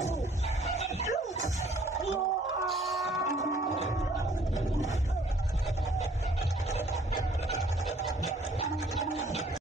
Oh.